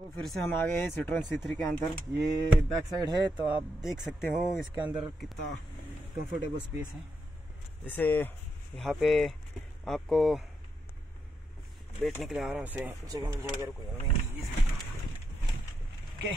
तो फिर से हम आ गए हैं सिट्रॉन सी थ्री के अंदर। ये बैक साइड है तो आप देख सकते हो इसके अंदर कितना कंफर्टेबल स्पेस है। जैसे यहाँ पे आपको बैठने के लिए आराम से जगह मिल जाएगा कोई नहीं ओके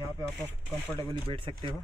यहाँ पे आप कंफर्टेबली बैठ सकते हो।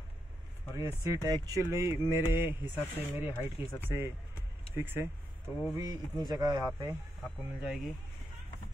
और ये सीट एक्चुअली मेरे हिसाब से, मेरे हाइट के हिसाब से फिक्स है। तो वो भी इतनी जगह यहाँ पे आपको मिल जाएगी।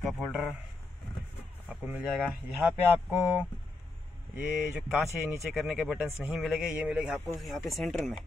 कप होल्डर आपको मिल जाएगा। यहाँ पे आपको ये जो कांच है, नीचे करने के बटन्स नहीं मिलेंगे, ये मिलेगा आपको यहाँ पे सेंटर में,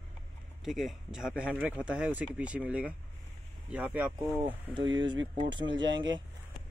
ठीक है? जहाँ पे हैंड ब्रेक होता है, उसी के पीछे मिलेगा। यहाँ पे आपको दो यूएसबी पोर्ट्स मिल जाएँगे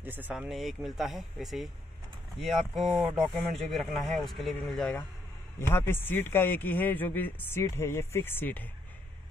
जैसे सामने एक मिलता है, वैसे ही। ये आपको डॉक्यूमेंट जो भी रखना है, उसके लिए भी मिल जाएगा। यहाँ पे सीट का एक ही है, जो भी सीट है, ये फिक्स सीट है।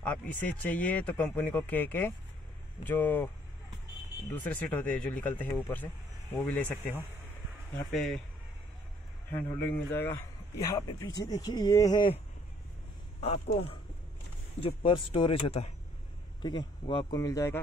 आप इसे चाहिए तो कंपनी को कह के जो दूसरे सीट होते हैं जो निकलते हैं ऊपर से, वो भी ले सकते हो। यहाँ पे हैंड होल्डर मिल जाएगा। यहाँ पे पीछे देखिए, ये है आपको जो पर्स स्टोरेज होता है, ठीक है? वो आपको मिल जाएगा।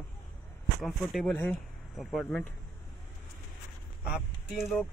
कंफर्टेबल है कंपार्टमेंट आप तीन लोग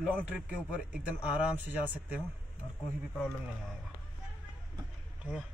लॉन्ग ट्रिप के ऊपर एकदम आराम से जा सकते हो और कोई भी प्रॉब्लम नहीं आएगा, ठीक है?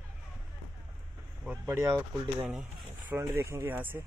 बहुत बढ़िया और कुल डिज़ाइन है। फ्रंट देखेंगे यहाँ से।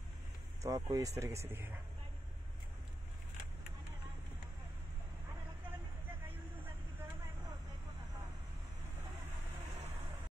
तो आपको इस तरीके से दिखेगा।